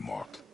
morto.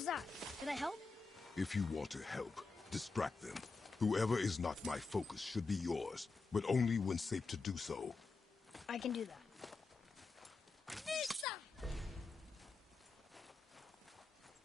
How was that? Did I help? If you want to help, distract them. Whoever is not my focus should be yours, but only when safe to do so. I can do that.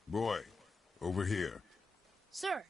Boy, over here. Sir!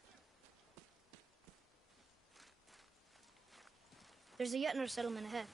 There's a Jötnar settlement ahead.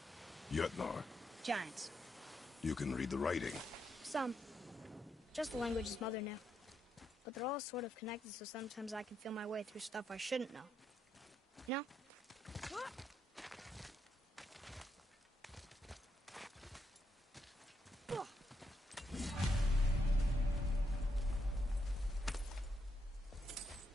Jötnar, Giants. you can read the writing. Some. Just the language his mother knew. But they're all sort of connected, so sometimes I can feel my way through stuff I shouldn't know. You know? Ugh.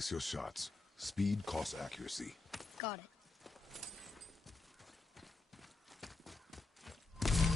Space your shots. Speed costs accuracy. Got it.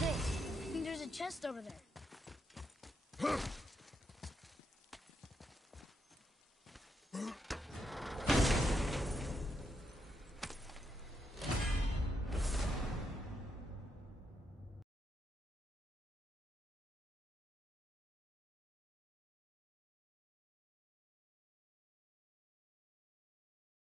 Hey, I think there's a chest over there.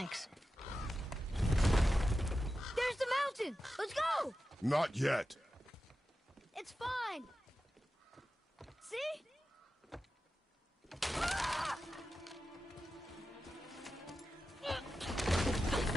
Thanks. There's the mountain! Let's go! Not yet. It's fine! See? Ah!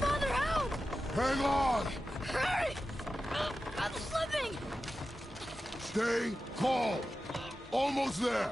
Father, help! Hang on! Hurry! I'm slipping! Stay calm. Almost there.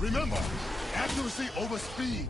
Remember, accuracy over speed.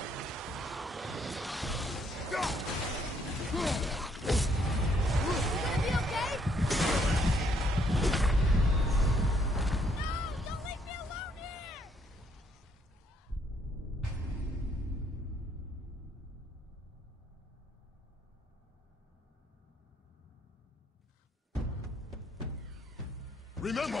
Remember,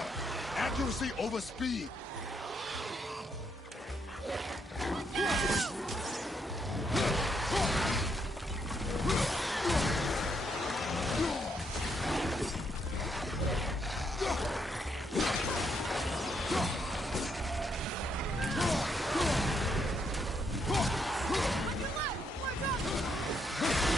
accuracy over speed.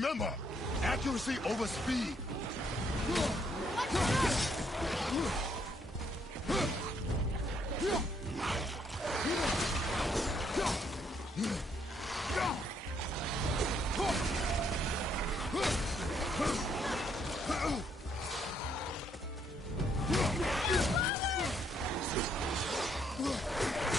Remember, accuracy over speed.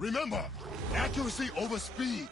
Remember, accuracy over speed.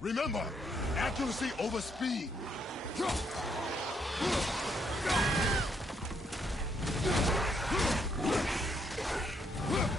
Remember, accuracy over speed.